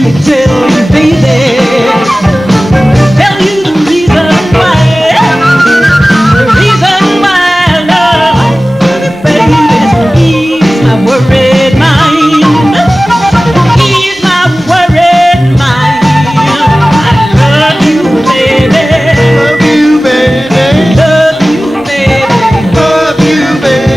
Day.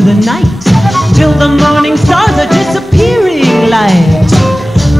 Through the night till the morning stars are disappearing light.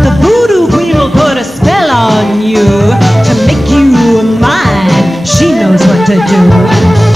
The voodoo queen will put a spell on you to make you mine. She knows what to do.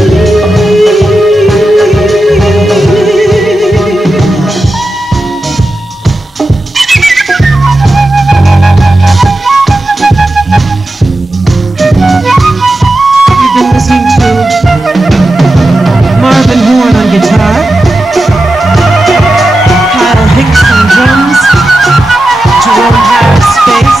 space.